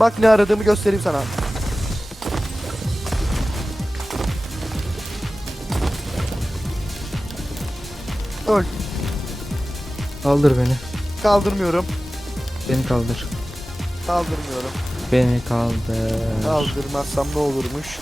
Bak ne aradığımı göstereyim sana. Öl. Kaldır beni. Kaldırmıyorum. Beni kaldır. Kaldırmıyorum. Beni kaldır. Kaldırmazsam ne olurmuş?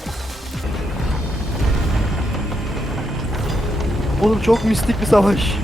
Oğlum çok mistik bir savaş.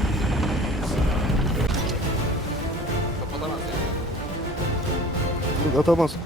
Yok, Atamaz.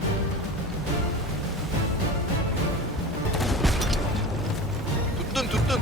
Tuttun tuttun.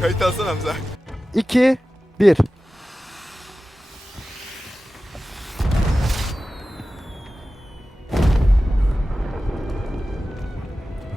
Kayıt alsana Hamza. 2 1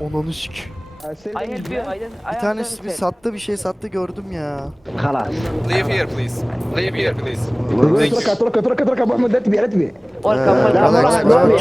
Onanı şik. I help you. I don't. I Bir tanesi bir sattı bir şey sattı gördüm ya. خلاص Leave here please. Leave here please. Thank اترك you. اترك اترك اترك ابو احمد اتبي اتبي Ee, لا ما راح relax, اقول bro,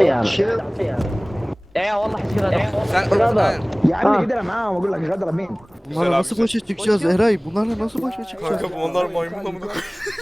يا chill. شاد اعطيها يا والله حسيت Sen Brother. يا عمي كده انا معاهم اقول لك غدره مين Bunlarla nasıl boşa çıkacağız Eray? Bunlarla nasıl boşa çıkacağız? Kanka bunlar maymun amına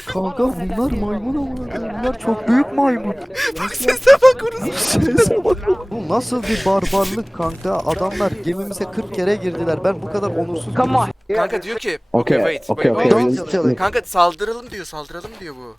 Kanka bunlar maymun amına Bunlar çok büyük maymun. bak sese bak orası. Sese bak. Bu nasıl bir barbarlık kanka? Adamlar gemimize 40 kere girdiler. Ben bu kadar onursuz. Come on. Kanka diyor ki Okay, wait, okay, wait, okay. wait. Don't- Kanka saldıralım diyor, saldıralım diyor bu.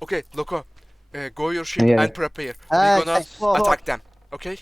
Okay, Loco. eh, go your ship Yeah. and prepare. Ha, We're gonna attack them. Okay?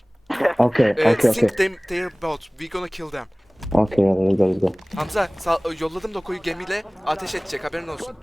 Okay, Eh, okay, okay. sink them, their boat. We're gonna kill them. Okey hadi let's go. Hamza sağ, yolladım Doko'yu gemiyle ateş edecek haberin olsun.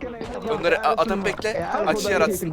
Onları a- adam bekle e, açı yaratsın. E,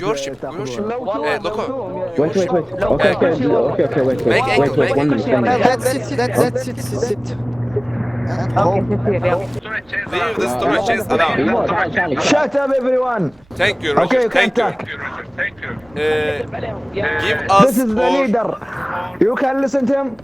your ship, your ship. E, Doko. E, e, wait wait wait. Okay okay okay okay wait wait. Make Wait angle, wait make one minute one minute. That's it, that, that's it, that's it. Leave the storage is allowed. Shut up everyone! Thank you Roger. Okay, Thank you. contact. Thank you. E, give us This is the all... leader. You can listen to him.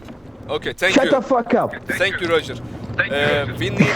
Okay, thank Shut the you. fuck up. Thank you Roger. Eh, we need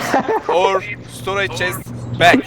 our storage chest back.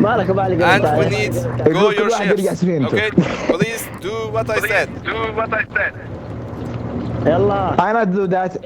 مالك بالك And we need go يقول كل your واحد يرجع ships. سنين. Okay? Please do what I said. يلا I not do that.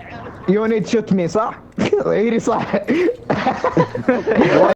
You need shoot me صح؟ ايري صح.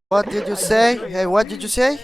What did you say? Hey, what did you say?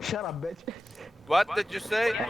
Shut up bitch. What did you say?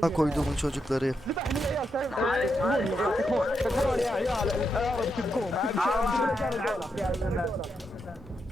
Ha mele. çocukları.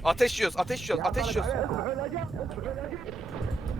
Ateş yiyoruz, ateş yiyoruz, ateş yiyoruz.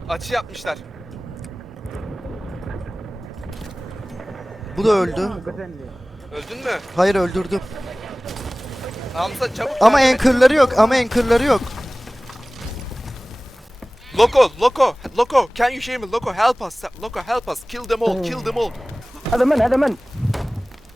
Açı yapmışlar. Bu da öldü. Öldün mü? Hayır öldürdüm. Hamza çabuk. Ama yardım yok. Ama anchor'ları yok. Loco, Loco, Loco, can you hear me? Loco, help us. Loco, help us. Kill them all, kill them all. هذا من هذا من؟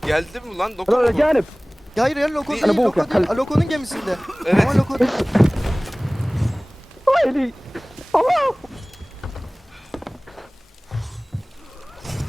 Geldi mi lan? Loco هذول mu bu? الاجانب. Hayır ya Loko Değil. değil. Ana bu Loko kal- değil. Loko'nun gemisinde. Evet. Ama Loko değil. ويلي. الله.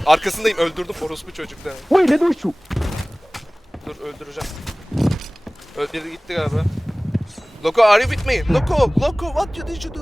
Arkasındayım, öldürdüm orospu çocukları. ويلي دوشو. Dur, öldüreceğim. Öl biri gitti galiba. Loco are you with me? Loco, Loco what you did you do?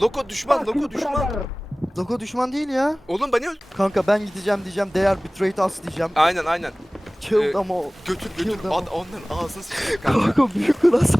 Loco düşman, Loco düşman. Loko düşman değil ya. Oğlum beni öl... Kanka ben gideceğim diyeceğim. Değer bitrate as diyeceğim. Aynen aynen. Kill Ee, them all. Götür götür. Kill them Ad, onların ağzını sıçacak kanka. Kanka büyük klas.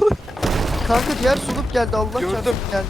Kanka diğer sulup geldi Allah Gördüm. geldi.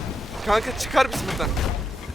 kanka çıkar biz buradan.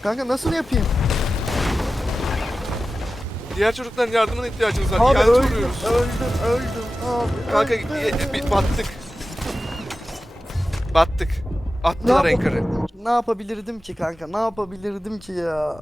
Kanka nasıl yapayım? Diğer çocukların yardımına ihtiyacımız var. Abi öldüm, öldüm, öldüm, öldüm abi. Kanka öldüm. e, e, battık. Battık. Ne Attılar yapayım? anchor'ı. Ne yapabilirdim ki kanka? Ne yapabilirdim ki ya?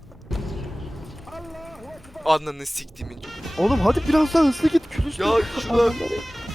Ananı siktimin. Oğlum hadi biraz daha hızlı git külüstü. Ya şuna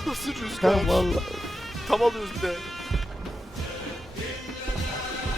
nasıl rüzgar? Kanka valla. Tam alıyoruz bir de.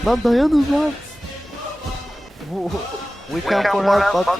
Lan dayanın lan. We come for help but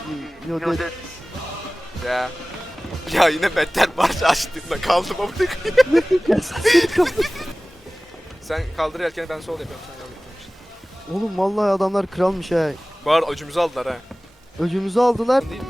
you did. Ya. Ya yine beter marş açtığımda kaldım ama ne koyayım. Ya sen seni kapı- Sen kaldır yelkeni ben sol yapıyorum sen yol yapıyorsun. Oğlum vallahi adamlar kralmış ha. Bağır acımızı aldılar ha. Öcümüzü aldılar. Değil mi?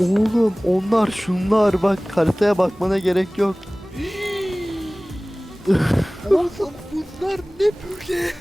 Oğlum onlar şunlar bak haritaya bakmana gerek yok. Oğlum bunlar ne böyle?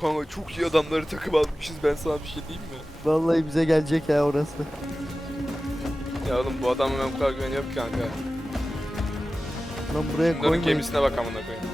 Kanka çok iyi adamları takım almışız ben sana bir şey diyeyim mi? Vallahi bize gelecek ya orası. Ya oğlum bu adama ben bu kadar güveniyorum ki kanka. Ben buraya Bunların koymayayım. gemisine bak amına koyayım.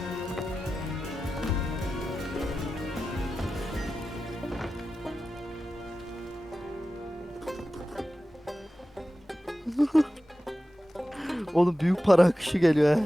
Oğlum büyük para akışı geliyor ha.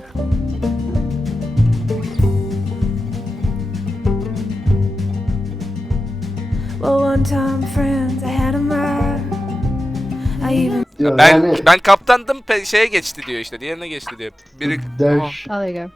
Well, one time friends, I had 'em right. I even Ya Ben yani ben kaptandım pe- şeye geçti diyor işte. Diğerine geçti diyor. Biri der. Oh, there you go.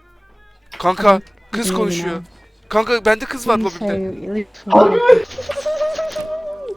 kanka kız konuşuyor. Kanka bende kız var Didn't say lobimde. you leave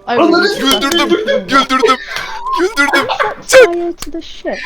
I was Güldürdüm. Güldürdüm. Güldürdüm. fire to the ship.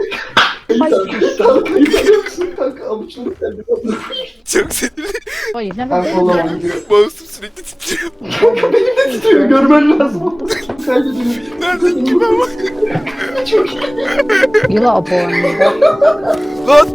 Çok sinirli. Oh, you've never been there? Mouse'um sürekli titriyor. Görmen lazım. Nereden gibi ama. You lot are boring. Lan.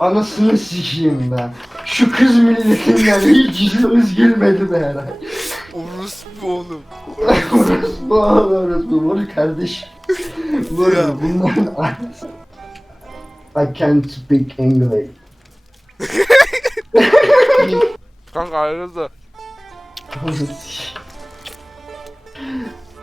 Anasını sikeyim ben. Şu kız milletinden hiç yüzümüz gülmedi be herhalde. Orospu oğlum. Bu orası bu Vur kardeş. Vur aynısı. I can't speak English. Kanka ayrıldı.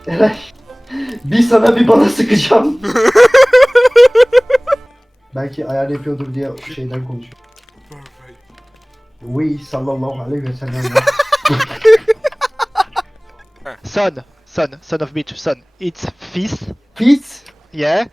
Eray. Bir sana bir bana sıkacağım. Belki ayar yapıyordur diye şeyden konuşuyor. We sallallahu aleyhi ve sellem. Son, son, son of bitch, son. It's fils, Pis, yeah,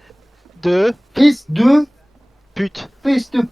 de pis du, pute. pis du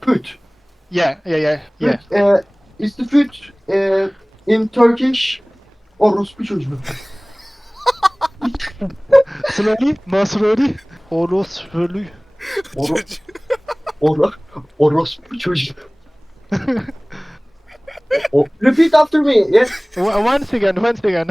put. Yeah, yeah, yeah, yeah. Put, uh, is the put uh, in Turkish orospu çocuğu. Slowly, more slowly. Oros slowly. Oro, oro, orospu çocuğu. O, repeat after me. Yes. One second, one second.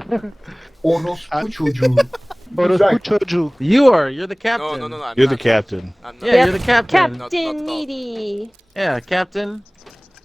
Orospu çocuğu. Orospu çocuğu. You are. You're the captain. No no no. I'm You're not. the captain. I'm not. Yeah, you're the captain. Not- not Captain all. Needy. Yeah, captain.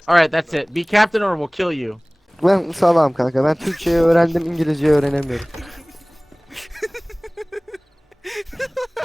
All right, that's it. Be captain or we'll kill you. Ben sağlam kanka. Ben Türkçeyi öğrendim, İngilizceyi öğrenemiyorum.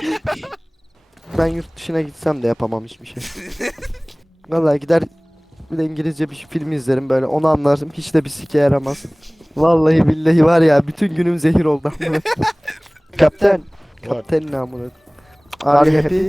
ben yurt dışına gitsem de yapamam hiçbir şey. Vallahi gider bir de İngilizce bir film izlerim böyle onu anlarım hiç de bir sike yaramaz. Vallahi billahi var ya bütün günüm zehir oldu amına. Kaptan. Kaptan namına. Are you happy?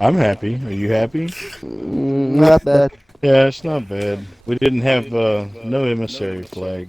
I'm happy. Are you happy? Mm, not bad. Yeah, it's not bad. We didn't have uh, no emissary flag.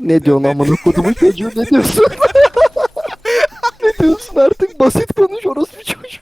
Ne diyorsun amına kodumun çocuğu ne diyorsun? ne diyorsun artık basit konuş orospu çocuğu.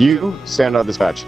You stand on this patch.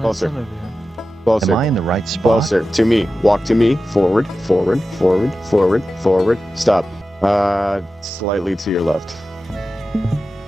Closer. açsana bir ya. Closer. Am I in the right spot? Closer to me. Walk to me. Forward, forward, forward, forward, forward. Stop. Uh, slightly to your left.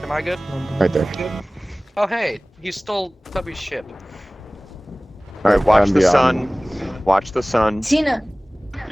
Am I good? Right there. Good? Oh, hey, you stole Tubby's ship. All right, watch I'm the beyond. sun. Watch the sun. Tina,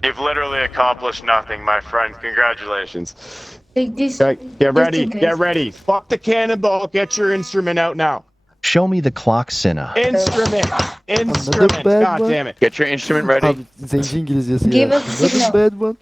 You've literally accomplished nothing, my friend. Congratulations. take this. Okay, get ready. in. Get ready. Fuck the cannonball. Get your instrument out now. Show me the clock, Cinna. Instrument. Instrument. God one. damn it. Get your instrument ready. Zenci İngilizcesi Give ya. us Another signal. bad one.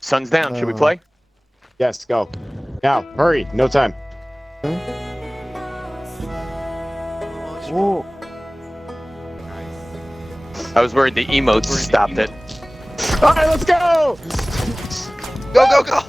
Sun's down. Should we Uh, play? Yes, go. Now, hurry. No time. Oo. I was worried the emotes stopped it. All right, let's go. Go go go.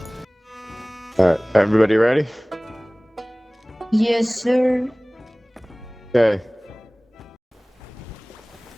All right, everybody ready? Yes, sir. Okay.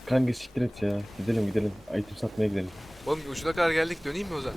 Kanka siktir et ya. Gidelim gidelim. Item satmaya gidelim. Oğlum ucuna kadar geldik döneyim mi Ozan?